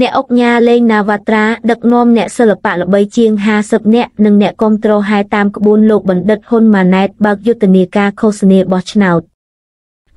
អ្នកអុកញ៉ាលេងណាវត្រាដឹកនាំអ្នកសិល្បៈល្បីជាង50នាក់និងអ្នកគាំទ្រហែតាមក្បួនលោកបណ្ឌិតហ៊ុនម៉ាណែតបើកយុទ្ធនាការឃោសនាបោះឆ្នោត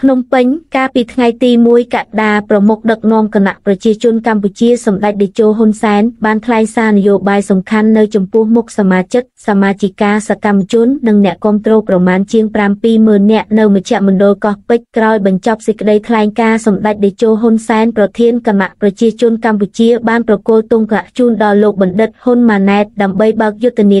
ភ្នំពេញកាលពីថ្ងៃទី1កក្កដាប្រមុខដឹកនាំគណៈប្រជាជនកម្ពុជាសម្ដេចតេជោហ៊ុនសែនបានថ្លែងសារនយោបាយសំខាន់នៅចំពោះមុខសមាជិកសមាជិកាសកម្មជន និងអ្នកគាំទ្រប្រមាណជាង72000នាក់នៅមជ្ឈមណ្ឌលកោះពេជ្រក្រោយបញ្ចប់សេចក្តីថ្លែងការណ៍សម្ដេចតេជោហ៊ុនសែនប្រធានគណៈប្រជាជនកម្ពុជាបានប្រគល់ទង់កាក់ជូនដល់លោកបណ្ឌិតហ៊ុនម៉ាណែតដើម្បីបើកយុទ្ធនា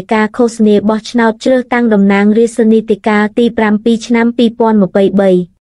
ការឃោសនាបោះឆ្នោតជ្រើសតាំងតំណាងរាស្ត្រនីតិកាលទី7ឆ្នាំ2023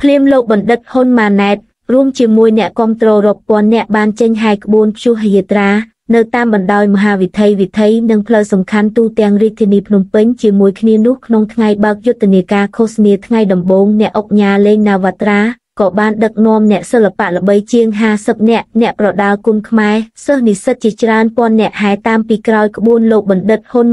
ភ្លាមលោកបណ្ឌិតហ៊ុនម៉ាណែតរួមជាមួយអ្នកគាំទ្ររាប់ពាន់អ្នកបានចេញហាយក្បួនព្យុហយាត្រានៅតាមបណ្ដោយមហាវិថីវិថីនិងផ្លូវសំខាន់ទូទាំងរាជធានីភ្នំពេញជាមួយគ្នានោះក្នុងថ្ងៃបើកយុទ្ធនាការឃោសនាថ្ងៃដំបូងអ្នកអុកញ៉ាលេងណាវត្រា ក៏បានដឹកនាំអ្នកសិល្បៈល្បីជាង50នាក់អ្នកប្រដាល់គុណខ្មែរសិស្សនិស្សិតជាច្រើនពាន់នាក់ហែតាមពីក្រោយក្បួនលោកបណ្ឌិតហ៊ុន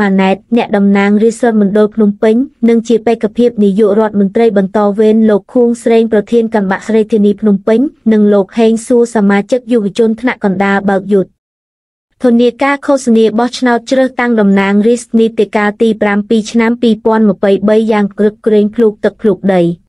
ម៉ាណែតអ្នកតំណាងរាជរដ្ឋមណ្ឌលភ្នំពេញនិងជាបេក្ខភាពនាយករដ្ឋមន្ត្រីបន្តវេនលោកខួងស្រេងប្រធានគណៈស្រីធានីភ្នំពេញនិងលោកហេងសួរសមាជិកយុវជនថ្នាក់កណ្ដាលបើកយុទ្ធធនាគារឃោសនាបោះឆ្នោតជ្រើសតាំងតំណាងរាស្ត្រនីតិកាលទី7ឆ្នាំ2023យ៉ាងក្រឹកក្រែងភ្លូកទឹកភ្លូកដី។